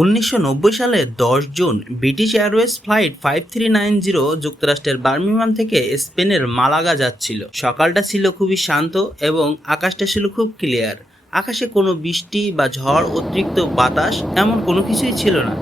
উনিশশো নব্বই সালে দশ June British Airways flight five three nine zero যুক্তরাষ্ট্রের বার্মিমান থেকে স্পেনের মালাগা যাচ্ছিল। সকালটা ছিল খুবই শান্ত এবং আকাশটা ছিল খুব ক্লিয়ার। আকাশে কোনো বৃষ্টি বা ঝড়, অতিরিক্ত বাতাস এমন কোনো কিছুই ছিল না।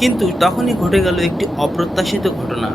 কিন্তু তখনই ঘটে গেল একটি অপ্রত্যাশিত ঘটনা।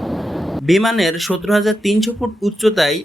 বিমানের সতেরো হাজার তিনশো ফুট উচ্চতায়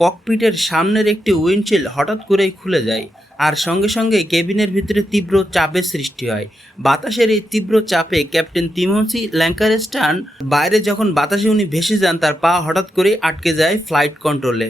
ককপিটের সামনের একটি উইন্ডশিল্ড হঠাৎ করেই খুলে যায় আর সঙ্গে সঙ্গে কেবিনের ভিতরে তীব্র চাপের সৃষ্টি হয়। বাতাসের এই তীব্র চাপে ক্যাপ্টেন তিমোসি ল্যাঙ্কারেস্টান বাইরে যখন বাতাসে উনি ভেসে যান, তার পা হঠাৎ করেই আটকে যায় ফ্লাইট কন্ট্রোলে।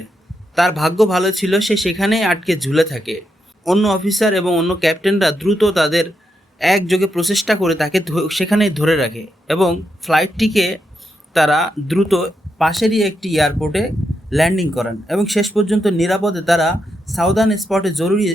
তার ভাগ্য ভালো ছিল সে সেখানেই আটকে ঝুলে থাকে। অন্য অফিসার এবং অন্য ক্যাপ্টেনরা দ্রুত তাদের একযোগে প্রচেষ্টা করে তাকে সেখানেই ধরে রাখে এবং ফ্লাইটটিকে তারা দ্রুত পাশেরই একটি এয়ারপোর্টে ল্যান্ডিং করেন এবং শেষ পর্যন্ত নিরাপদে তারা সাউদার্ন স্পটে জরুরি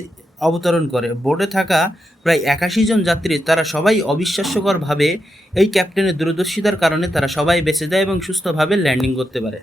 অবতরণ করে। বোর্ডে থাকা প্রায় একাশি জন যাত্রী, তারা সবাই অবিশ্বাস্যকরভাবে এই ক্যাপ্টেনের দূরদর্শিতার কারণে তারা সবাই বেঁচে যায় এবং সুস্থভাবে ল্যান্ডিং করতে পারে।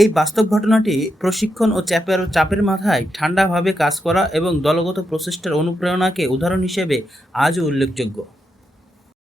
এই বাস্তব ঘটনাটি প্রশিক্ষণ ও চাপের চাপের মাথায় ঠান্ডাভাবে কাজ করা এবং দলগত প্রচেষ্টার অনুপ্রেরণাকে উদাহরণ হিসেবে আজও উল্লেখযোগ্য।